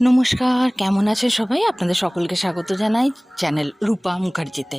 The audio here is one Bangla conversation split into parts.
নমস্কার, কেমন আছেন সবাই? আপনাদের সকলকে স্বাগত জানাই চ্যানেল রূপা মুখার্জিতে।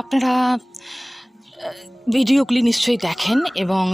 আপনারা ভিডিওগুলি নিশ্চয়ই দেখেন এবং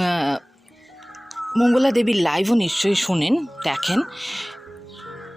মঙ্গলা দেবীর লাইভও নিশ্চয়ই শোনেন, দেখেন।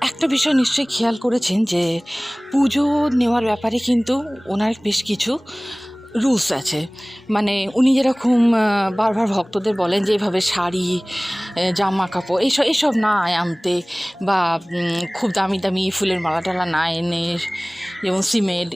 একটা বিষয় নিশ্চয়ই খেয়াল করেছেন যে, পুজো নেওয়ার ব্যাপারে কিন্তু ওনার বেশ কিছু রুলস আছে। মানে উনি যেরকম বারবার ভক্তদের বলেন যে এভাবে শাড়ি জামা কাপড় এইসব এসব না আনতে বা খুব দামি দামি ফুলের মালা টালা না এনে যেমন সিমেন্ট,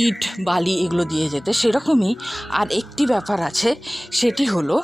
ইট, বালি এগুলো দিয়ে যেতে, সেরকমই। আর একটি ব্যাপার আছে, সেটি হলো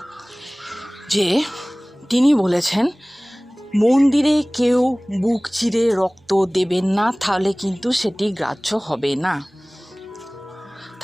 যে তিনি বলেছেন, মন্দিরে কেউ বুক চিরে রক্ত দেবেন না, তাহলে কিন্তু সেটি গ্রাহ্য হবে না।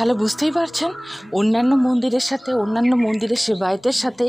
তাহলে বুঝতেই পারছেন, অন্যান্য মন্দিরের সাথে, অন্যান্য মন্দিরের সেবায়তের সাথে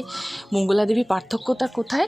মঙ্গলা দেবী পার্থক্যতা কোথায়?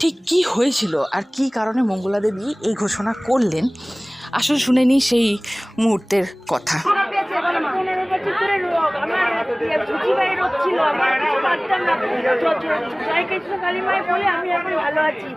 ঠিক কী হয়েছিল আর কী কারণে মঙ্গলা দেবী এই ঘোষণা করলেন? আসুন শুনে নিই সেই মুহূর্তের কথা। আমি এখন ভালো আছি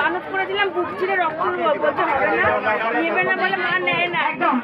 মানত করেছিলাম বুক ছিঁড়ে রক্ত নেবে না বলে মা নেয় না। একদম।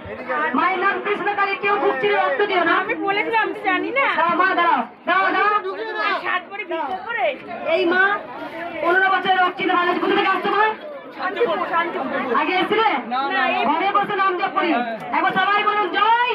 মায়ের নাম কৃষ্ণকালী কেউ ভুগছিল রক্ত দিও না। আমি বলেছিলাম আমি জানি না। মা দাঁড়াও দাও দাও। সাত করে ভিক্ষা করে এই মা পনেরো বছর রোগ ছিল ভালো কোথা থেকে আসছো মা? শান্তিপুর শান্তিপুর। আগে এসেছিলে? ঘরে বসে নাম জপ করি। একবার সবাই বলুন জয়!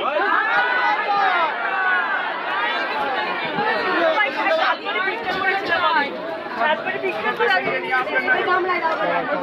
ভিক্ষা করে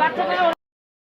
বাচ্চাদের